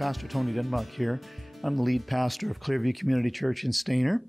Pastor Tony Denbach here. I'm the lead pastor of Clearview Community Church in Stayner.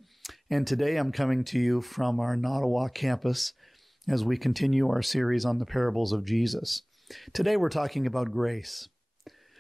And today I'm coming to you from our Nottawa campus as we continue our series on the parables of Jesus. Today we're talking about grace.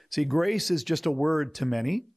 See, grace is just a word to many,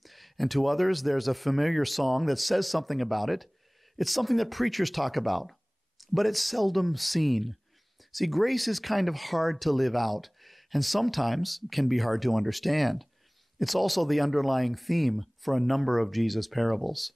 and to others there's a familiar song that says something about it. It's something that preachers talk about, but it's seldom seen. See, grace is kind of hard to live out and sometimes can be hard to understand. It's also the underlying theme for a number of Jesus' parables.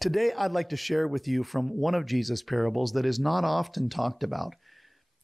Today, I'd like to share with you from one of Jesus' parables that is not often talked about.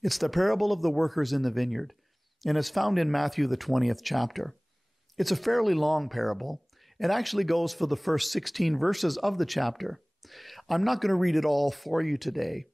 It's the parable of the workers in the vineyard, and it's found in Matthew, the 20th chapter. It's a fairly long parable. It actually goes for the first 16 verses of the chapter. I'm not going to read it all for you today,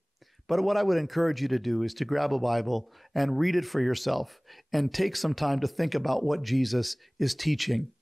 but what I would encourage you to do is to grab a Bible and read it for yourself and take some time to think about what Jesus is teaching.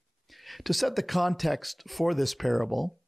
To set the context for this parable,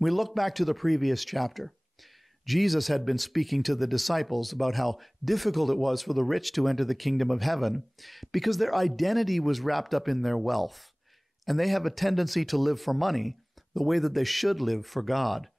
we look back to the previous chapter. Jesus had been speaking to the disciples about how difficult it was for the rich to enter the kingdom of heaven because their identity was wrapped up in their wealth, and they have a tendency to live for money the way that they should live for God.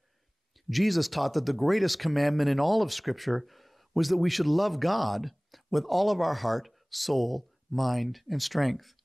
Jesus taught that the greatest commandment in all of Scripture was that we should love God with all of our heart, soul, mind, and strength.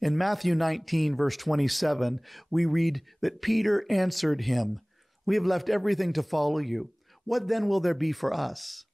In Matthew 19, verse 27, we read that Peter answered him, We have left everything to follow you. What then will there be for us?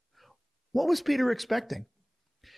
What was Peter expecting?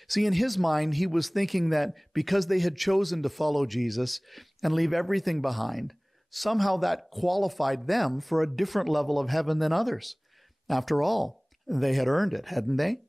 See, in his mind, he was thinking that because they had chosen to follow Jesus and leave everything behind, somehow that qualified them for a different level of heaven than others. After all, they had earned it, hadn't they?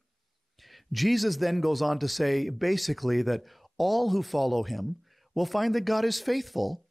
Jesus then goes on to say basically that all who follow him will find that God is faithful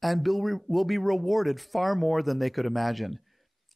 and will be rewarded far more than they could imagine.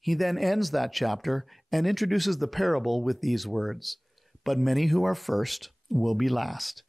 He then ends that chapter and introduces the parable with these words But many who are first will be last,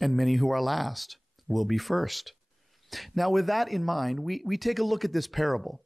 and many who are last will be first. Now, with that in mind, we, we take a look at this parable.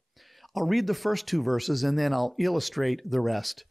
I'll read the first two verses and then I'll illustrate the rest.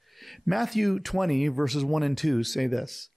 Matthew 20, verses 1 and 2 say this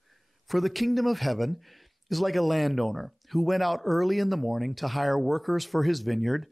For the kingdom of heaven is like a landowner who went out early in the morning to hire workers for his vineyard.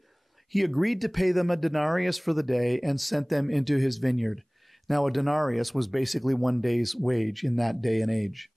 He agreed to pay them a denarius for the day and sent them into his vineyard. Now, a denarius was basically one day's wage in that day and age.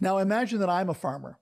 Now, imagine that I'm a farmer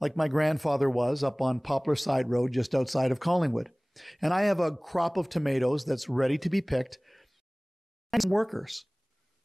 like my grandfather was up on Poplar Side Road just outside of Collingwood. And I have a crop of tomatoes that's ready to be picked. And workers.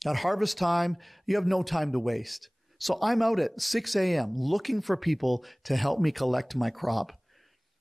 At harvest time, you have no time to waste. So I'm out at 6 a.m. looking for people to help me collect my crop.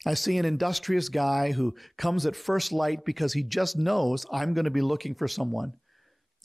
I see an industrious guy who comes at first light because he just knows I'm going to be looking for someone.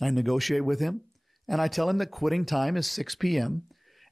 I negotiate with him and I tell him that quitting time is 6 p.m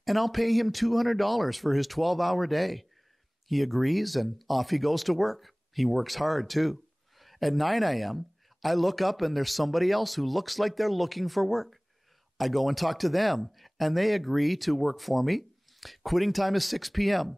and I'll pay him $200 for his 12 hour day. He agrees and off he goes to work. He works hard too. At 9 a.m., I look up and there's somebody else who looks like they're looking for work. I go and talk to them and they agree to work for me. Quitting time is 6 p.m.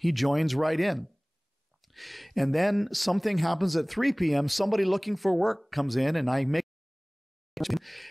He joins right in. And then something happens at 3 p.m. Somebody looking for work comes in and I make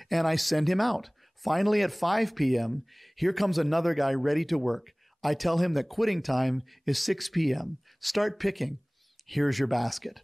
and I send him out. Finally, at 5 p.m., here comes another guy ready to work. I tell him that quitting time is 6 p.m. Start picking. Here's your basket.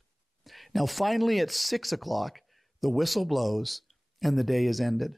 Now, finally, at 6 o'clock, the whistle blows and the day is ended.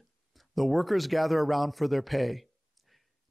The workers gather around for their pay.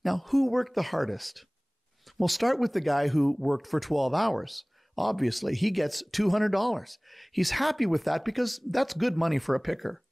Now, who worked the hardest? We'll start with the guy who worked for 12 hours. Obviously, he gets $200. He's happy with that because that's good money for a picker.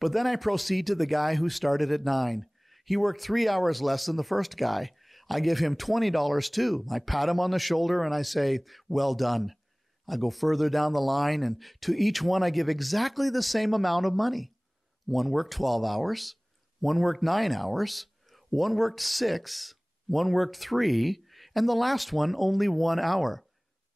But then I proceed to the guy who started at nine. He worked three hours less than the first guy. I give him $20 too. I pat him on the shoulder and I say, Well done. I go further down the line, and to each one I give exactly the same amount of money. One worked 12 hours, one worked nine hours, one worked six, one worked three, and the last one only one hour.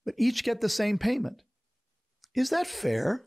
But each get the same payment. Is that fair?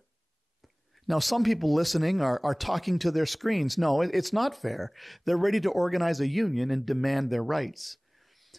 Now, some people listening are, are talking to their screens. No, it's not fair. They're ready to organize a union and demand their rights.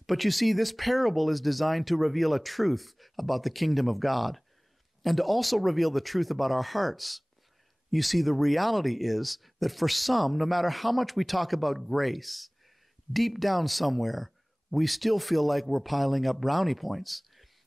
But you see, this parable is designed to reveal a truth about the kingdom of God and to also reveal the truth about our hearts. You see, the reality is that for some, no matter how much we talk about grace, deep down somewhere, we still feel like we're piling up brownie points.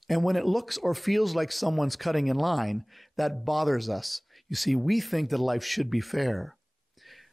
And when it looks or feels like someone's cutting in line, that bothers us. You see, we think that life should be fair.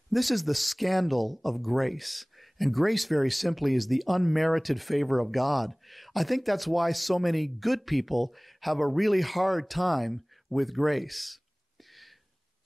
This is the scandal of grace. And grace, very simply, is the unmerited favor of God. I think that's why so many good people have a really hard time with grace.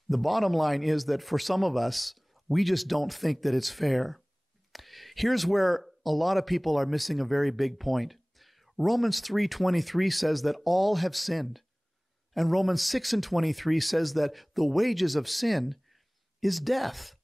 The bottom line is that for some of us, we just don't think that it's fair. Here's where a lot of people are missing a very big point. Romans 3:23 says that all have sinned. And Romans 6 and 23 says that the wages of sin is death.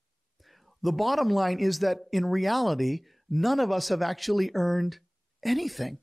The bottom line is that in reality, none of us have actually earned anything.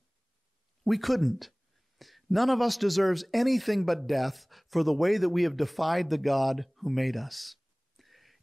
We couldn't. None of us deserves anything but death for the way that we have defied the God who made us.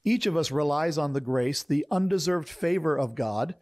Each of us relies on the grace, the undeserved favor of God.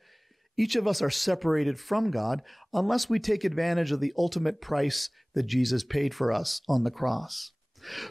Each of us are separated from God unless we take advantage of the ultimate price that Jesus paid for us on the cross.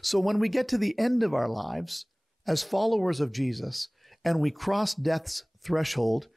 So when we get to the end of our lives as followers of Jesus, and we cross death's threshold,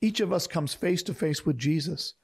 each of us comes face to face with Jesus.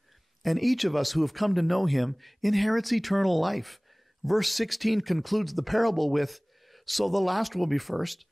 And each of us who have come to know him inherits eternal life. Verse 16 concludes the parable with So the last will be first,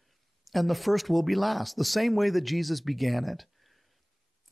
and the first will be last, the same way that Jesus began it.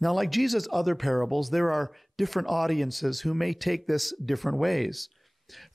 Now, like Jesus' other parables, there are different audiences who may take this different ways.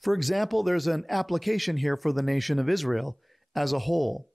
For example, there's an application here for the nation of Israel as a whole.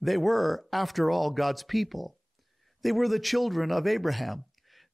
They were, after all, God's people. They were the children of Abraham.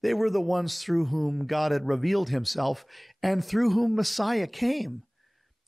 They were the ones through whom God had revealed himself and through whom Messiah came.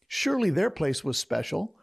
Surely their place was special.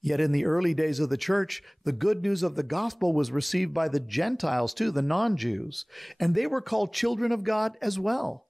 Yet in the early days of the church, the good news of the gospel was received by the Gentiles too, the non Jews, and they were called children of God as well.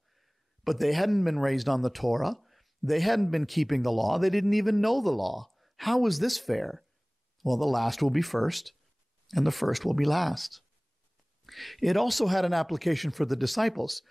But they hadn't been raised on the Torah. They hadn't been keeping the law. They didn't even know the law. How was this fair? Well, the last will be first, and the first will be last. It also had an application for the disciples.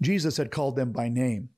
Jesus had called them by name.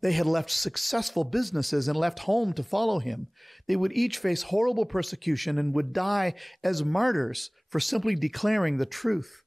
They had left successful businesses and left home to follow him. They would each face horrible persecution and would die as martyrs for simply declaring the truth.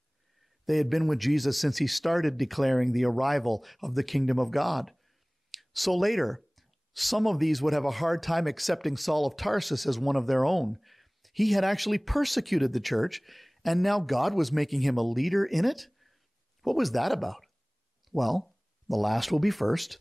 They had been with Jesus since he started declaring the arrival of the kingdom of God. So later, some of these would have a hard time accepting Saul of Tarsus as one of their own. He had actually persecuted the church, and now God was making him a leader in it? What was that about? Well, the last will be first,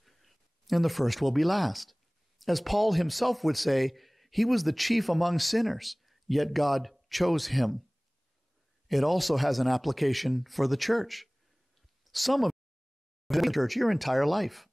and the first will be last. As Paul himself would say, he was the chief among sinners, yet God chose him. It also has an application for the church. Some of the church your entire life.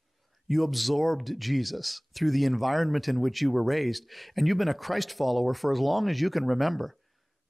You absorbed Jesus through the environment in which you were raised, and you've been a Christ follower for as long as you can remember.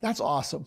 That's awesome.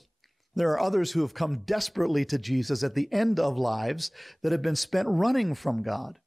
There are others who have come desperately to Jesus at the end of lives that have been spent running from God.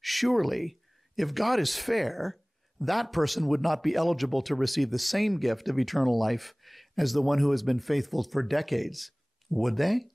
Surely, if God is fair, that person would not be eligible to receive the same gift of eternal life as the one who has been faithful for decades. Would they?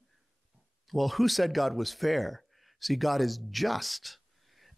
Well, who said God was fair? See, God is just.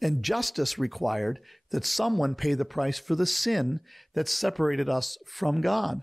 And justice required that someone pay the price for the sin that separated us from God.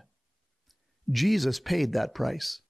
Jesus paid that price.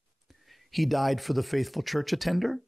He died for the faithful church attender.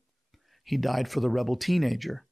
He died for the rebel teenager.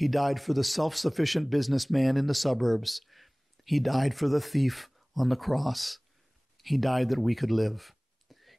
He died for the self sufficient businessman in the suburbs. He died for the thief on the cross. He died that we could live.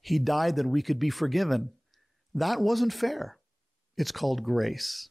He died that we could be forgiven. That wasn't fair. It's called grace.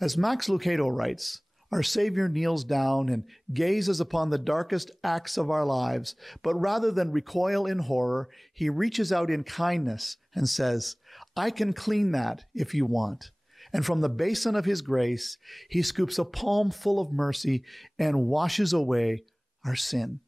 As Max Lucado writes, our Savior kneels down and gazes upon the darkest acts of our lives, but rather than recoil in horror, he reaches out in kindness and says, I can clean that if you want. And from the basin of his grace, he scoops a palm full of mercy and washes away our sin.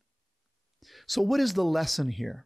So, what is the lesson here?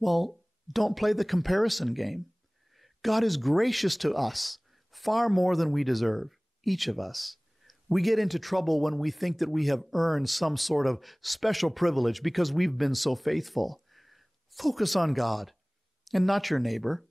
Well, don't play the comparison game. God is gracious to us far more than we deserve, each of us. We get into trouble when we think that we have earned some sort of special privilege because we've been so faithful. Focus on God and not your neighbor.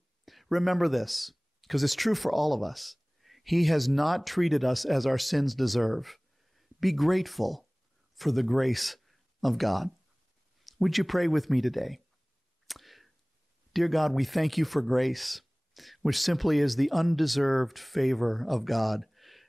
Remember this, because it's true for all of us. He has not treated us as our sins deserve. Be grateful for the grace of God. Would you pray with me today? Dear God, we thank you for grace. which simply is the undeserved favor of God.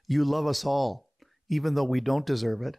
You love us all, even though we don't deserve it.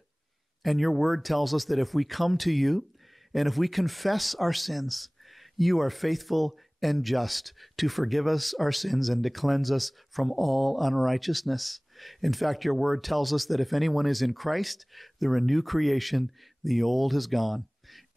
And your word tells us that if we come to you and if we confess our sins, you are faithful and just to forgive us our sins and to cleanse us from all unrighteousness. In fact, your word tells us that if anyone is in Christ, they're a new creation. The old has gone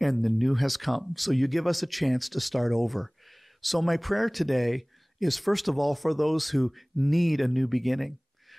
and the new has come. So you give us a chance to start over. So my prayer today is first of all for those who need a new beginning,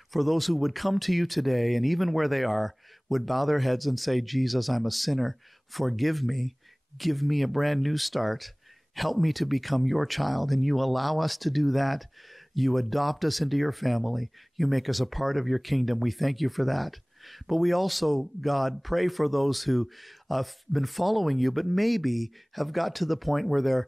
for those who would come to you today and even where they are would bow their heads and say, Jesus, I'm a sinner. Forgive me. Give me a brand new start. Help me to become your child. And you allow us to do that. You adopt us into your family. You make us a part of your kingdom. We thank you for that. But we also, God, pray for those who uh, have been following you, but maybe have got to the point where they're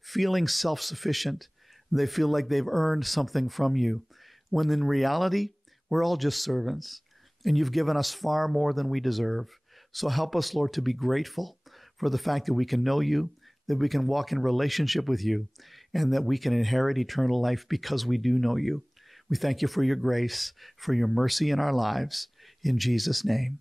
feeling self sufficient. They feel like they've earned something from you, when in reality, we're all just servants, and you've given us far more than we deserve. So help us, Lord, to be grateful for the fact that we can know you, that we can walk in relationship with you, and that we can inherit eternal life because we do know you. We thank you for your grace, for your mercy in our lives. In Jesus' name,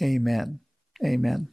amen. Amen.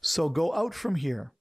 So go out from here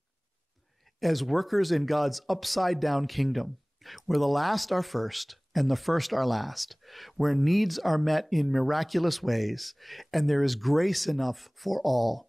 as workers in God's upside down kingdom, where the last are first and the first are last, where needs are met in miraculous ways, and there is grace enough for all.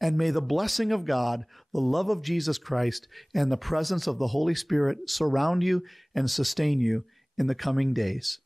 And may the blessing of God, the love of Jesus Christ, and the presence of the Holy Spirit surround you and sustain you in the coming days.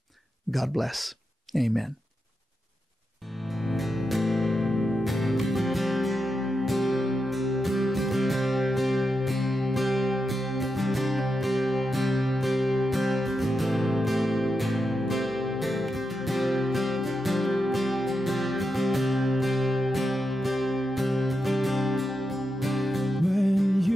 God bless. Amen.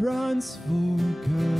Runs for cover.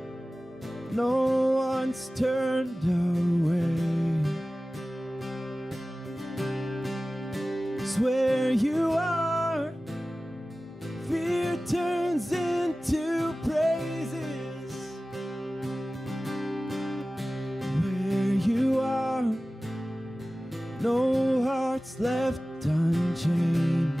Unchanged.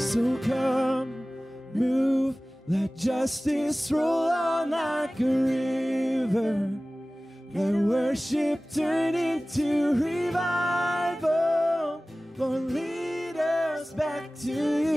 So come, move, let justice roll on like a river. Let worship turn into revival. Lord, lead us back to you.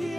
We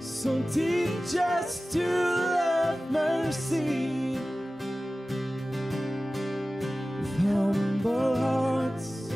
so teach us to love mercy. With humble hearts,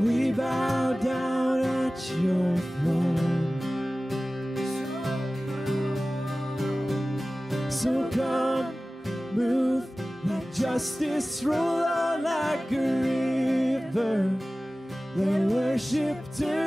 we bow down at your throne. So come, move, let justice roll on like a river. Let worship turn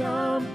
come,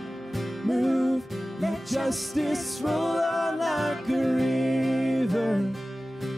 move, let justice roll on like a river.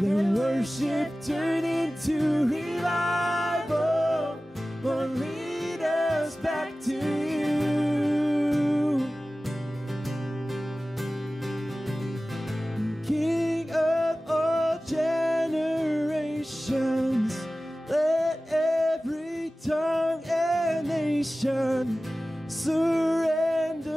Let worship turn into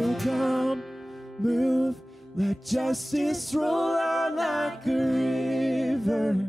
So come, move, let justice roll on like a river.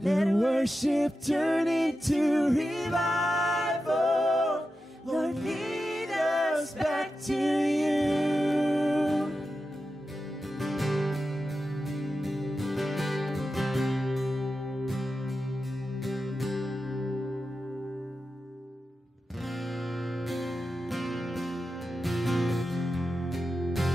Let worship turn into revival. Lord, lead us back to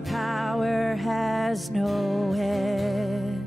Power has no end.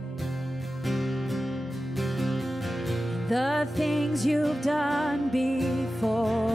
The things you've done before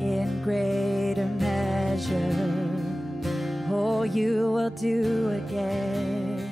in greater measure, oh, you will do again.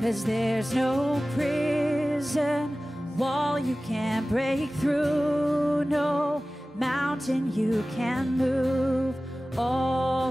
Cause there's no prison wall you can't break through, no mountain you can move. All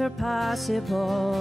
are possible.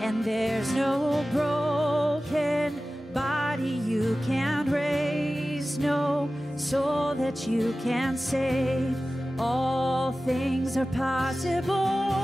And there's no broken body you can't raise, no soul that you can't save. All things are possible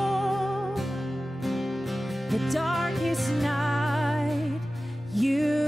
the darkest night. You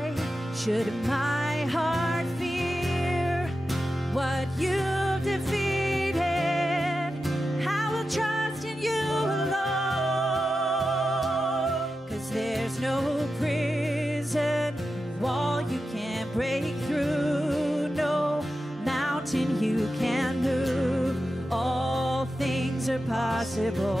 mountain you can't move. All things are possible.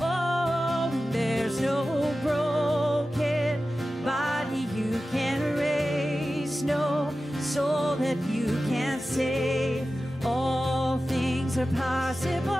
Oh, there's no broken body you can raise, no soul that you can't save. All things are possible.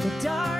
The darkest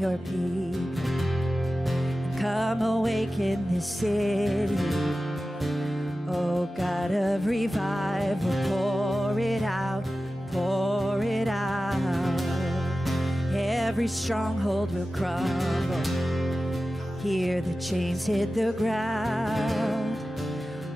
your people. Come awaken this city. Oh God of revival, pour it out, pour it out. Every stronghold will crumble. Here the chains hit the ground.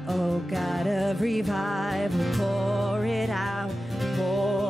Oh God of revival, pour it out, pour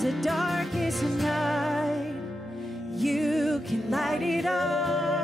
as the darkest night, you can light it up.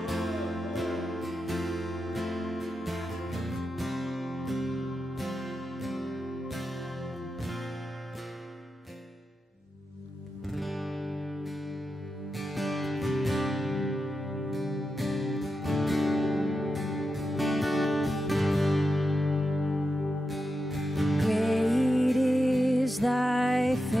life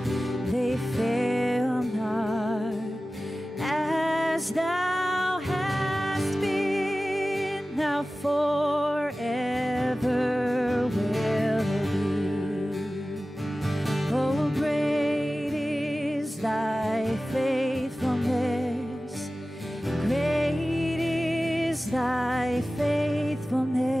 thy faithfulness.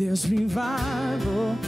There's revival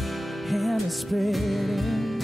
and it's spreading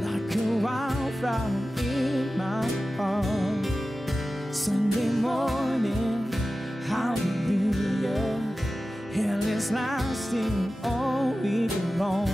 like a wildfire in my heart. Sunday morning, hallelujah. Hell is lasting all week long.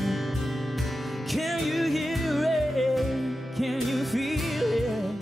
Can you hear it? Can you feel it?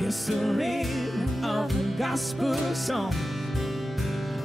It's the rhythm of the gospel song.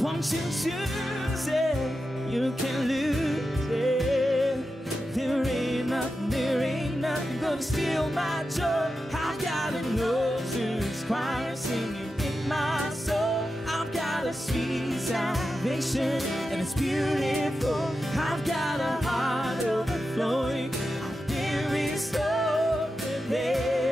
Once you you can lose it. There ain't nothing, there ain't nothing gonna steal my joy. I've got a Moses choir singing in my soul. I've got a sweet salvation, and it's beautiful. I've got a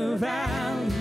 the valleys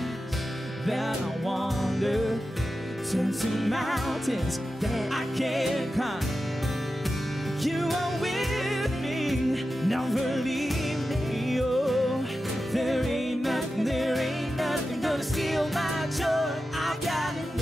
that I wander turn to mountains that I can't climb. You are with me, never leave me. Oh, there ain't nothing, there ain't nothing gonna steal my joy. I've got an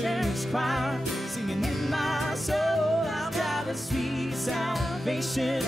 church choir singing in my soul. I've got a sweet salvation,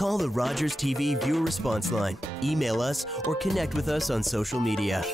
Call the Rogers TV viewer response line, email us, or connect with us on social media.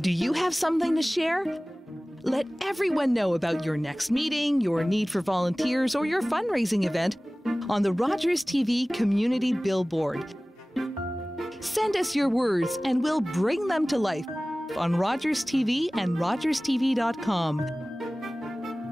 Do you have something to share? Let everyone know about your next meeting, your need for volunteers, or your fundraising event on the Rogers TV Community Billboard. Send us your words and we'll bring them to life on Rogers TV and RogersTV.com.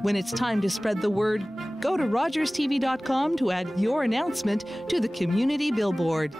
When it's time to spread the word, go to RogersTV.com to add your announcement to the Community Billboard.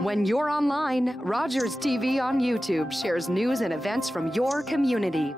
When you're online, Rogers TV on YouTube shares news and events from your community.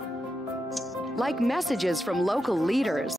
Like messages from local leaders,